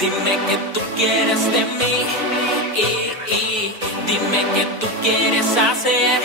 Dime que tú quieres de mí. Y, y dime que tú quieres hacer.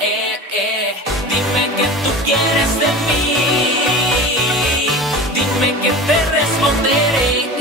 Eh, eh. Dime que tú quieres de mí. Dime que te responderé.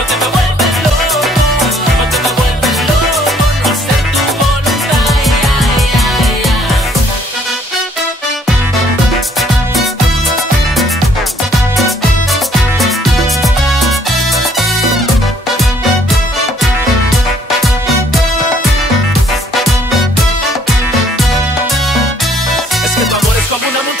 como una montaña.